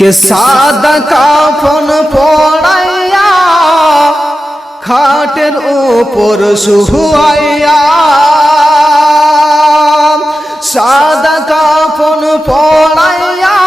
কে সাদা কাফন পড়াইয়া খাটের উপর শুহুয়াইয়া। সাদা কাফন পড়াইয়া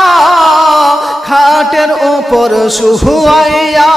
খাটের উপর শুহুয়াইয়া।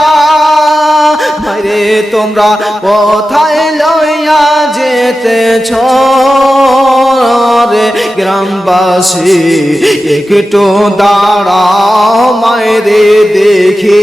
মারে তোমরা কোথায় লইয়া যেতেছ? রে গ্রামবাসী, একটু দাঁড়াও মায়েরে দেখি।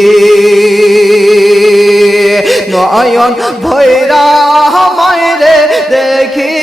নয়ন ভৈরা মায়েরে দেখি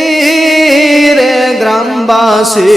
রে গ্রামবাসী,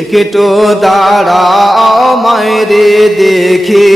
একটু দাঁড়াও মায়েরে দেখি।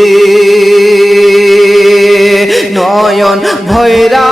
নয়ন ভৈরা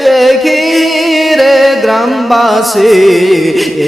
দেখি রে গ্রামবাসী।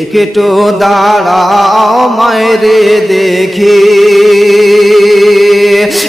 একটু দাঁড়াও মায়েরে দেখি।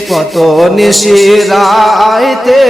কত নিশিরাইতে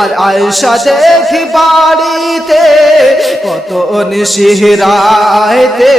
আর আয়সা দেখি বাড়িতে। কত নিশিরাইতে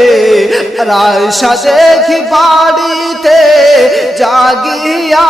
আর আয়সা দেখি বাড়িতে। জাগিয়া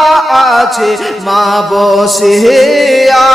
আছে মা বসিয়া।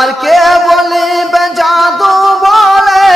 আর কে বলিবে জাদু বলে,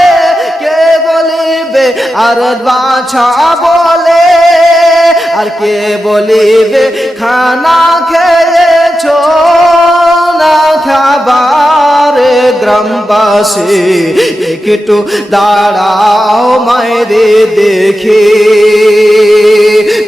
কে বলিবে আর বাছা বলে? আর কে বলিবে খানা খেয়েছো, না খাবার গ্রামবাসী? একটু দাঁড়াও মায়েরে দেখে।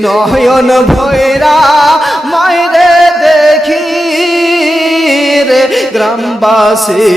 নয়ন ভৈরা মায়েরে দেখি রে। গ্রামবাসী,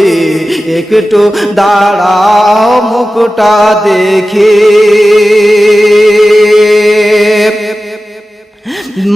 একটু দাঁড়াও মুকুটা দেখি।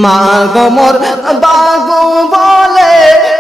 মা গমর বাগু বলে,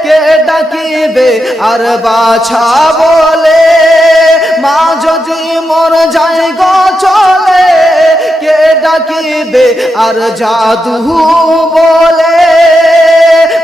কে ডাকিবে আর বাছা বলে? ডাকিবে আর জাদু বলে।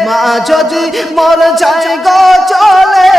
মা যদি মোর যায় গো চলে,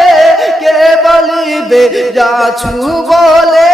কে বলিবে যাছু বলে?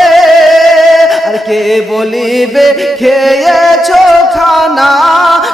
আর কে বলিবে খেয়েছো খানা?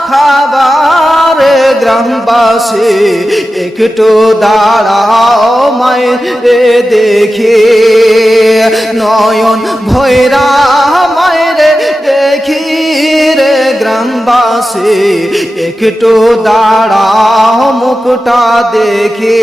খাবার গ্রামবাসী, একটু দাঁড়াও মায়েরে দেখে। নয়ন ভৈরা গ্রামবাসী, একটু দাঁড়াও মুকুটা দেখে।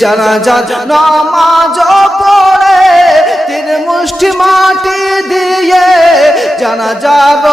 জানা যা নামাজ পড়ে, তিন মুষ্টি মাটি দিয়ে জানা যাব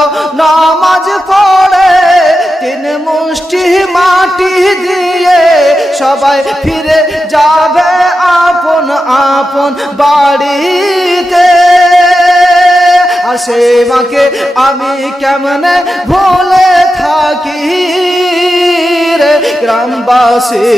নামাজ পড়ে, তিন মুষ্টি মাটি দিয়ে সবাই ফিরে যাবে আপন আপন বাড়িতে আর মাকে, আমি কেমনে ভুলে থাকি রে? গ্রামবাসী,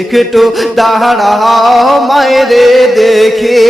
একটু দাঁড়াও মায়েরে দেখে।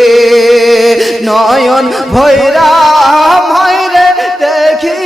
নয়ন ভৈরা মায়েরে দেখি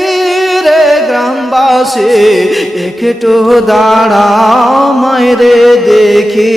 রে। গ্রামবাসী, একটু দাঁড়াও মায়েরে দেখি।